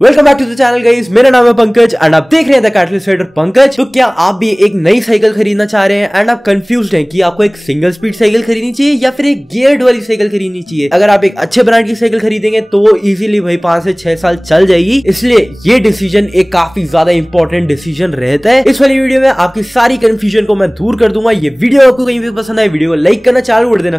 Welcome back to the channel guys मेरा नाम है पंकज एंड आप देख रहे हैं द पंकज। तो क्या आप भी एक नई साइकिल खरीदना चाह रहे हैं एंड आप कंफ्यूज हैं कि आपको एक सिंगल स्पीड साइकिल खरीदनी चाहिए या फिर एक गियर्ड वाली साइकिल खरीदनी चाहिए? अगर आप एक अच्छे ब्रांड की साइकिल खरीदेंगे तो वो इजीली भाई पाँच से छह साल चल जाएगी। इसलिए ये डिसीज़न एक काफ़ी ज़्यादा इंपॉर्टेंट डिसीज़न रहता है। इस वाली वीडियो में आपकी सारी कंफ्यूजन को मैं दूर कर दूँगा। ये वीडियो आपको कहीं भी पसंद आए वीडियो को लाइक करना, चालू कर देना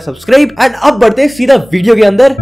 सब्सक्राइब एंड अब बढ़ते सीधा वीडियो के अंदर।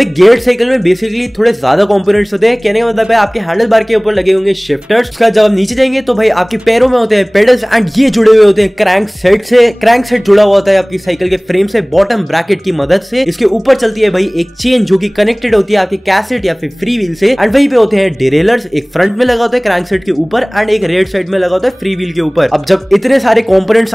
अभी गेट साइकिल में बेसिकली थोड़े ज़्यादा कंपोनेंट्स होते हैं। कहने का मतलब है आपके हैंडल बार के ऊपर लगे होंगे शिफ्टर्स उसका जब नीचे जाएँगे तो भाई आपके पैरों में होते हैं पेडल्स एंड ये जुड़े हुए होते हैं क्रैंक सेट से। क्रैंक सेट जुड़ा हुआ होता है आपकी साइकिल के फ्रेम से बॉटम ब्रैकेट की मदद से। इसके ऊपर चलती है भाई एक चेन जो की कनेक्टेड होती है आपके कैसेट या फिर फ्री व्हील से। एंड वहीं पे होते हैं डिरेलर्स एक फ्रंट में लगा होता है क्रैंक सेट के ऊपर एंड एक रेड साइड में लगा होता है फ्री व्हील के ऊपर। अब जब इतने सारे कॉम्पोनेंट्स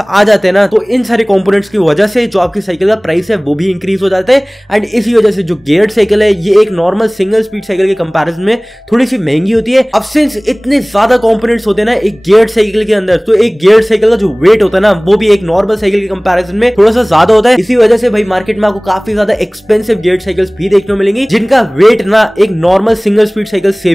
आ जाते हैं ना तो इन सारे कॉम्पोनेट्स की वजह से जो आपकी साइकिल का प्राइस है वो भी इंक्रीज हो जाता है। एंड इसी वजह से जो गेयर साइकिल है, ये एक नॉर्मल सिंगल स्पीड साइकिल के कंपैरिजन में थोड़ी सी महँगी होती है। अब सिंस इतने ज़्यादा कंपोनेंट्स होते हैं ना, एक गियर साइकिल के अंदर तो एक गियर साइकिल का जो वेट होता है ना, वो भी एक नॉर्मल साइकिल के कंपैरिजन में थोड़ा सा ज़्यादा होता है। इसी वजह से भाई मार्केट में आपको काफ़ी ज़्यादा एक्सपेंसिव गियर साइकिल्स भी देखने को मिलेंगी, जिनका वेट ना एक नॉर्मल सिंगल स्पीड साइकिल से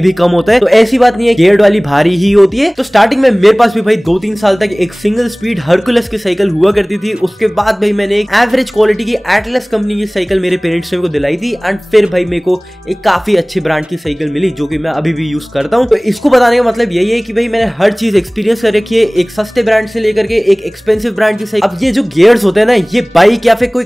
भी कम होता है। तो ऐसी बात नहीं है गियर वाली भारी ही होती है। तो स्टार्टिंग में मेरे पास भी भाई दो तीन साल तक एक सिंगल स्पीड हरकुलस की साइकिल हुआ करती थी। उसके बाद भाई मैंने एक एवरेज क्वालिटी की एटलस कंपनी की साइकिल मेरे पेरेंट्स ने को दिलाई थी। एंड फिर भाई मेरे को एक काफ़ी अच्छी ब्रांड की साइकिल मिली, जो कि मैं अभी भी यूज़ करता हूँ। तो इसको बताने का मतलब यही है कि भाई मैंने हर चीज़ एक्सपीरियंस कर रखी है, एक सस्ते ब्रांड से लेकर के एक एक्सपेंसिव ब्रांड की साइकिल अब ये जो गियर्स होते हैं ना, ये बाइक या फिर कोई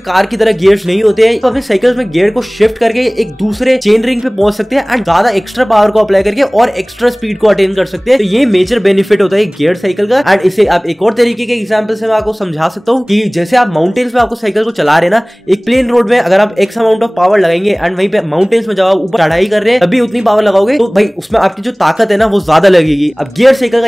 कार की तरह गियर्स नहीं होते हैं। तो अपने साइकिल में गियर को शिफ्ट करके एक दूसरे चेन रिंग पे पहुँच सकते हैं एंड ज़्यादा एक्स्ट्रा पावर को अप्लाई करके और एक्स्ट्रा स्पीड को अटेन कर सकते हैं। तो ये मेजर बेनिफिट होता है गियर साइकिल का। एंड इसे आप एक और तरीके के एग्ज़ाम्पल से मैं आपको समझा सकता हूँ कि जैसे आप माउंटेन्स में आपको साइकिल को चला रहे ना, एक प्लेन रोड में अगर आप एक्स अमाउंट ऑफ़ पावर लगाएँगे एंड वहीं पे माउंटेन्स में जब आप ऊपर चढ़ाई कर रहे हैं तभी उतनी पावर लगाओगे तो भाई उसमें आपकी जो ताकत है ना, वो ज़्यादा लगेगी। अब गियर साइकिल का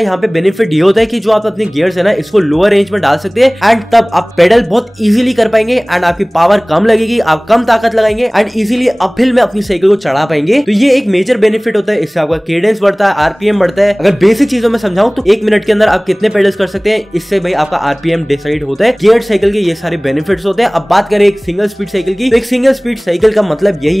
यहाँ पे बेनिफिट ये होता है कि जो आप अपने गियर्स है ना, इसको लोअर रेंज में डाल सकते हैं एंड तब आप पेडल बहुत इजीली कर पाएँगे एंड आपकी पावर कम लगेगी, आप कम ताकत लगाएँगे एंड इजीली अपहिल में अपनी साइकिल को चढ़ा पाएँगे। तो ये एक मेजर बेनिफिट होता है, इससे आपका केडेंस बढ़ता है आरपीएम बढ़ता है। अगर बेसिक चीज़ों में समझाऊं तो एक मिनट के अंदर आप कितने पेडल्स कर सकते हैं, इससे भाई आपका आरपीएम डिसाइड होता है। गियर साइकिल के ये सारे बेनिफिट्स होते हैं। अब बात करें एक सिंगल स्पीड साइकिल की तो एक सिंगल स्पीड साइकिल का मतलब यही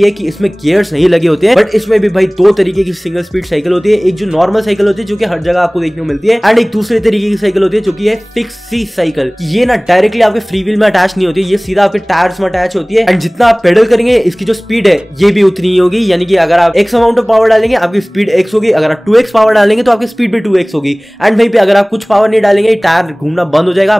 है कि इसमें गियर्स नहीं लगे होते हैं बट इसमें भी भाई दो तरीके की सिंगल स्पीड साइकिल होती है। एक जो नॉर्मल साइकिल होती है, जो कि हर जगह आपको देखने को मिलती है एंड एक दूसरे तरीके की साइकिल होती है, जो कि है फिक्स सी साइकिल ये ना डायरेक्टली आपके फ्री व्हील में अटैच नहीं होती है ये सीधा आपके टायर्स में अटैच होती है एंड जितना आप पेडल करेंगे, इसकी जो स्पीड है, ये भी उतनी ही होगी। यानी कि अगर आप एक्स अमाउंट ऑफ़ पावर डालेंगे, आपकी स्पीड एक्स होगी। अगर आप टू पावर डालेंगे तो आपकी स्पीड भी टू होगी। एंड वहीं पे अगर आप कुछ पावर नहीं डालेंगे टायर घूमना बंद हो जाएगा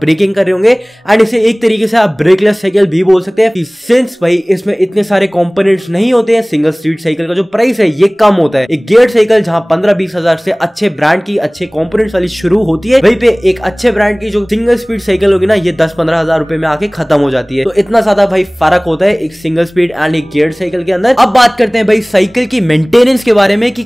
ब्रेकिंग कर रहे होंगे। एंड इसे एक तरीके से आप ब्रेकलेस साइकिल भी बोल सकते हैं सिंस भाई इसमें इतने सारे कॉम्पोनेंट्स नहीं होते हैं सिंगल स्पीड साइकिल का, जो प्राइस है, ये कम होता है। एक गियर साइकिल जहाँ पंद्रह बीस हज़ार से अच्छे ब्रांड की, अच्छे कंपोनेंट्स वाली शुरू होती है, वहीं पे एक अच्छे ब्रांड की जो सिंगल स्पीड साइकिल होगी ना, ये दस पंद्रह हज़ार रुपए में आके खत्म हो जाती है। तो इतना ज़्यादा भाई फ़र्क होता है एक सिंगल स्पीड एंड एक गियर साइकिल के अंदर। अब बात करते हैं भाई साइकिल की मेंटेनेंस के बारे में कि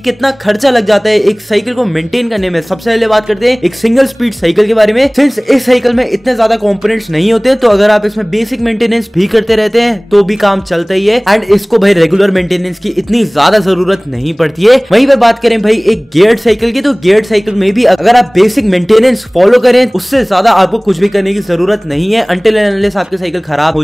कितना खर्चा लग जाता है एक साइकिल को मेंटेन करने में। सबसे पहले बात करते हैं एक सिंगल स्पीड साइकिल के बारे में। सिंस इस साइकिल में इतने ज़्यादा कॉम्पोनेंट्स नहीं होते तो अगर आप इसमें बेसिक मेंटेनेंस भी करते रहते हैं तो भी काम चलता ही है। एंड इसको भाई रेगुलर मेंटेनेंस की इतनी ज़्यादा ज़रूरत नहीं पड़ती है। वहीं पर बात करें भाई एक गियर साइकिल की तो गियर साइकिल में भी अगर आप बेसिक मेंटेनेंस फॉलो करें, उससे ज़्यादा आपको कुछ भी करने की ज़रूरत नहीं है। अंटिल एनलेस आपकी साइकिल खराब हो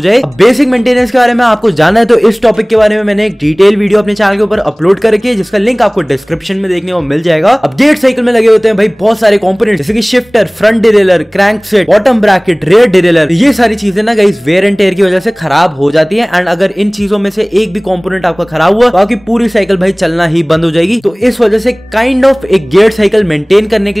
जाए। बेसिक मेंटेनेंस के बारे में आपको जानना है तो इस टॉपिक के बारे में मैंने एक डिटेल वीडियो अपने चैनल के ऊपर अपलोड करके जिसका लिंक आपको डिस्क्रिप्शन में देखने को मिल जाएगा। अब गियर साइकिल में लगे होते हैं भाई बहुत सारे कॉम्पोनेंट जैसे कि shifter front derailleur crank set bottom bracket rear derailleur ये सारी चीज़ें ना गाइस वेयर एंड टेयर की वजह से खराब हो जाती है। एंड अगर इन चीज़ों में से एक कॉम्पोनेंट आपका खराब हुआ आपकी पूरी साइकिल भाई चलना ही बंद हो जाएगी। तो इस वजह से काइंड ऑफ़ एक गियर साइकिल मेंटेन करने के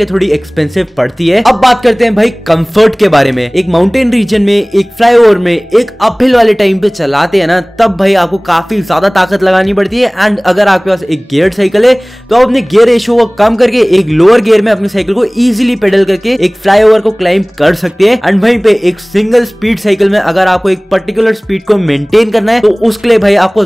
लिए थोड़ी एक्सपेंसिव पड़ती है। अब बात करते हैं भाई कंफर्ट के बारे में। एक माउंटेन रीजन में, एक फ्लाईओवर में, एक अपहिल वाले टाइम पे चलाते हैं ना, तब भाई आपको काफ़ी ज़्यादा ताकत लगानी पड़ती है। एंड अगर आपके पास एक गियर साइकिल है तो आप अपने गियर रेशियो को कम करके एक लोअर गियर में अपनी साइकिल को इजिली पेडल करके एक फ्लाईओवर को क्लाइम कर सकते हैं। एंड वहीं पे एक सिंगल स्पीड साइकिल में अगर आपको एक पर्टिकुलर स्पीड को मेंटेन करना है तो उसके लिए भाई आपको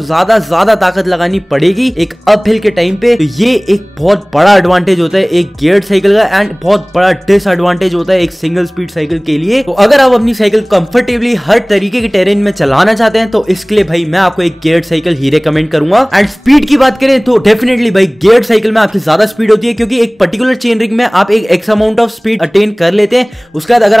ज़्यादा ज़्यादा ताकत लगानी पड़ेगी एक अप के टाइम पे। तो ये एक बहुत बड़ा एडवांटेज होता है एक गियर साइकिल का एंड बहुत बड़ा डिसएडवांटेज होता है एक सिंगल स्पीड साइकिल के लिए। तो अगर आप अपनी साइकिल कंफर्टेबली हर तरीके के टेरेन में चलाना चाहते हैं तो इसके लिए भाई मैं आपको एक गियर साइकिल ही रिकमेंड करूँगा। एंड स्पीड की बात करें तो डेफिनेटली भाई गियर साइकिल में आपकी ज़्यादा स्पीड होती है, क्योंकि एक पर्टिकुलर चेन रिंग में आप एक x amount of speed attain कर लेते हैं। उसके बाद अगर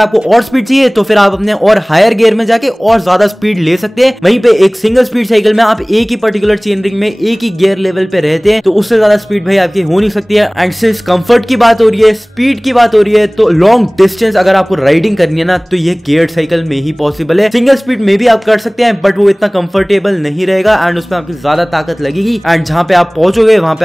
आपको और स्पीड चाहिए तो फिर आप अपने और हायर गियर में जाके और ज़्यादा स्पीड ले सकते हैं। वहीं पे एक सिंगल स्पीड साइकिल में आप एक ही पर्टिकुलर चेन रिंग में एक ही गियर लेवल पे रहते हैं तो उससे ज़्यादा स्पीड भाई आपकी हो नहीं सकती है। एंड सिंस कंफर्ट की बात हो रही है स्पीड की बात हो रही है तो लॉन्ग डिस्टेंस अगर आपको राइडिंग करनी है ना तो ये गियर साइकिल में ही पॉसिबल है। सिंगल स्पीड में भी आप कर सकते हैं बट वो इतना कंफर्टेबल नहीं रहेगा एंड उसमें आपकी ज़्यादा ताकत लगेगी। एंड जहाँ पे आप पहुंचोगे, वहाँ पे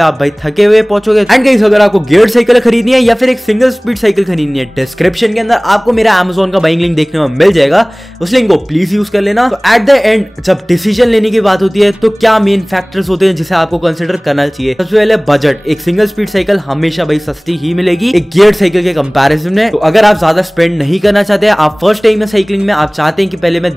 आप भाई थके हुए पहुंचोगे। एंड कहीं अगर आपको गियर साइकिल खरीदनी है या फिर एक सिंगल स्पीड साइकिल खरीदनी है डिस्क्रिप्शन के अंदर आपको मेरा अमेजोन का बाइंग लिंक देखने में मिल जाएगा। उस लिंक को प्लीज़ यूज़ कर लेना। एट द एंड जब डिसीज़न लेने की बात होती है तो क्या मेन फैक्टर्स होते हैं जिसे आपको कंसिडर करना चाहिए? सबसे पहले बजट एक सिंगल स्पीड साइकिल हमेशा भाई सस्ती ही मिलेगी. एक गियर साइकिल के कंपैरिजन में. तो अगर आप ज़्यादा स्पेंड नहीं करना चाहते, आप फ़र्स्ट टाइम में साइकिलिंग में, आप चाहते हैं कि पहले मैं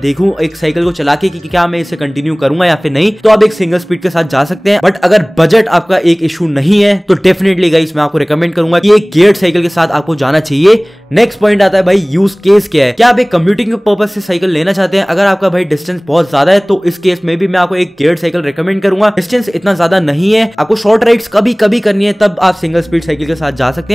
देखूँ एक साइकिल को चला के कि क्या मैं इसे कंटिन्यू करूँगा या फिर नहीं तो आप एक सिंगल स्पीड के साथ जा सकते हैं. बट अगर बजट आपका एक इशू नहीं है तो डेफिनेटली गाइस मैं आपको रिकमेंड करूँगा कि एक गियर साइकिल के साथ आपको जाना चाहिए. नेक्स्ट पॉइंट आता है भाई यूज़ केस क्या है? क्या आप एक कम्यूटिंग के पर्पज से साइकिल लेना चाहते हैं? अगर आपका भाई डिस्टेंस बहुत ज़्यादा है तो इस केस में भी मैं आपको एक गियर साइकिल रिकमेंड करूँगा। डिस्टेंस इतना ज़्यादा नहीं है। आपको शॉर्ट राइड्स कभी कभी करनी है, तब आप सिंगल स्पीड साइकिल के साथ जा सकते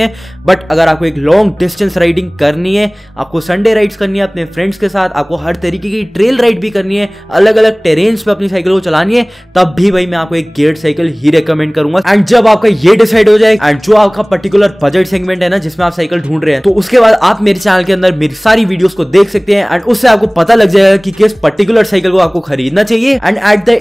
हैं। बट अगर आपको एक लॉन्ग डिस्टेंस राइडिंग करनी है, आपको संडे राइड्स करनी है अपने फ्रेंड्स के साथ, आपको हर तरीके की ट्रेल राइड भी करनी है अलग अलग टेरेन्स पे अपनी साइकिल को चलानी है, तब भी भाई मैं आपको एक गियर साइकिल ही रिकमेंड करूँगा। एंड जब आपका ये डिसाइड हो जाए एंड जो आपका पर्टिकुलर बजट सेगमेंट है ना, जिसमें आप साइकिल ढूंढ रहे हैं तो उसके बाद आप मेरे चैनल के अंदर मेरी सारी वीडियोस को देख सकते हैं एंड उससे आपको पता लग जाएगा कि किस पर्टिकुलर साइकिल को आपको खरीदना चाहिए। एंड एट द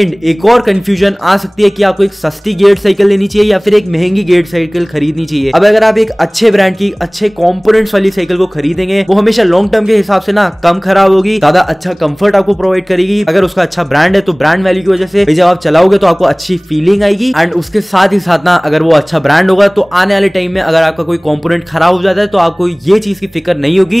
एंड एक और कंफ्यूजन आ सकती है कि आपको एक सस्ती गेट साइकिल लेनी चाहिए या फिर एक महँगी गेट साइकिल खरीदनी चाहिए। अब अगर आप एक अच्छे ब्रांड की, अच्छे कॉम्पोनेंट्स वाली साइकिल को खरीदेंगे, वो हमेशा लॉन्ग टर्म के हिसाब से ना कम खराब होगी, ज़्यादा अच्छा कंफर्ट आपको प्रोवाइड करेगी। अगर उसका अच्छा ब्रांड है तो ब्रांड वैल्यू की वजह से जब आप चलाओगे तो आपको अच्छी फीलिंग आएगी। एंड उसके साथ ही साथ ना अगर वो अच्छा ब्रांड होगा तो आने वाले टाइम में अगर आपका कोई कॉम्पोनेंट खराब हो जाता है तो आपको ये चीज़ की फ़िक्र नहीं होगी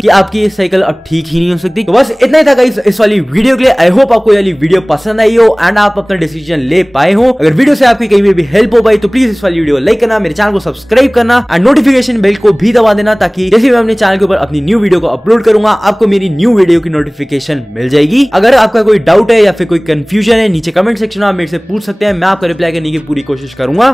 कि आपकी ये साइकिल अब ठीक ही नहीं हो सकती। तो बस इतना ही था इस वाली वीडियो के लिए। आई होप आपको ये वाली वीडियो पसंद आई हो। एंड आप अपना डिसीज़न ले पाए हो। अगर वीडियो से आपकी कहीं भी, हेल्प हो पाई तो प्लीज़ इस वाली वीडियो लाइक करना मेरे चैनल को सब्सक्राइब करना एंड नोटिफिकेशन बेल को भी दबा देना ताकि जैसे मैं अपने चैनल के ऊपर अपनी न्यू वीडियो को अपलोड करूँगा आपको मेरी न्यू वीडियो की नोटिफिकेशन मिल जाएगी। अगर आपका कोई डाउट है या फिर कोई कंफ्यूजन है नीचे कमेंट सेक्शन में आप मेरे से पूछ सकते हैं मैं आपका रिप्लाई करने की पूरी कोशिश करूँगा।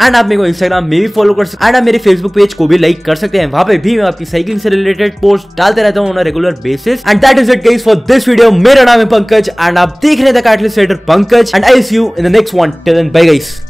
एंड आप मेरे को इंस्टाग्राम में भी फॉलो कर सकते एंड आप मेरे फेसबुक पेज को भी लाइक कर सकते हैं। वहाँ पे भी मैं आपकी साइकिलिंग से रिलेटेड पोस्ट डालते रहता हूँ regular basis and that is it guys for this video मेरा नाम है पंकज एंड आप देख रहे थे Pankaj. And I see you in the next one. Till then, bye guys.